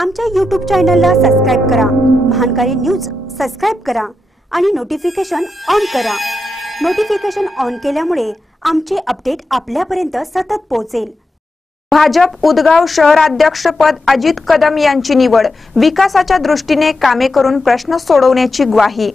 आमच्या यूट्यूब चॅनलला सबस्क्राईब करा. महानकारी न्यूज सबस्क्राईब करा आणि नोटिफिकेशन ऑन करा. नोटिफिकेशन ऑन केल्यामुळे आमचे अपडेट आपल्यापर्यंत सतत पोहोचेल. भाजप उदगाव शहराध्यक्षपद अजित कदम यांची निवड. विकासाच्या दृष्टीने कामे करून प्रश्न सोडवण्याची ग्वाही.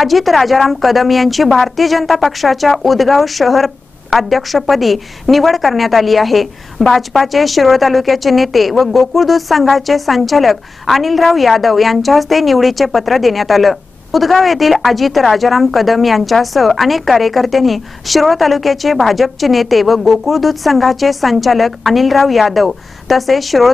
अजित राजाराम कदम यांची भारतीय जनता पक्षाच्या उदगाव शहर अध्यक्षपदी निवड करण्यात आली आहे. भाजपाचे शिरोळ तालुक्याचे नेते व गोकुळ दूध संघाचे संचालक अनिलराव यादव यांच्या हस्ते निवडीचे पत्र देण्यात आलं. उदगाव येथील अजित राजाराम कदम यांच्यासह अनेक कार्यकर्त्यांनी शिरोळ तालुक्याचे भाजपचे नेते व गोकुळ दूध संघाचे संचालक अनिलराव यादव तसेच शिरोळ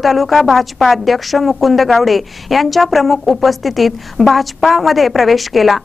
तालुका भाजपा अध्यक्ष मुकुंद गावडे यांच्या प्रमुख उपस्थितीत भाजपामध्ये प्रवेश केला.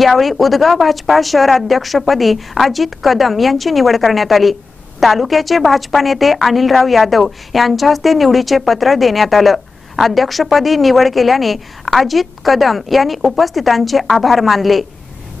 यावेळी उदगाव भाजपा शहर अध्यक्षपदी अजित कदम यांची निवड करण्यात आली. तालुक्याचे भाजपा नेते अनिलराव यादव यांच्या हस्ते निवडीचे पत्र देण्यात आलं. अध्यक्षपदी निवड केल्याने अजित कदम यांनी उपस्थितांचे आभार मानले.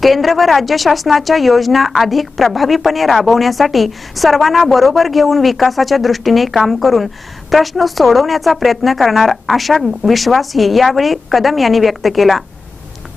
केंद्र व राज्य शासनाच्या योजना अधिक प्रभावीपणे राबवण्यासाठी सर्वांना बरोबर घेऊन विकासाच्या दृष्टीने काम करून प्रश्न सोडवण्याचा प्रयत्न करणार अशा विश्वासही यावेळी कदम यांनी व्यक्त केला.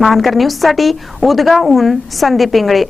महानकर न्यूजसाठी उदगावहून संदीप इंगळे.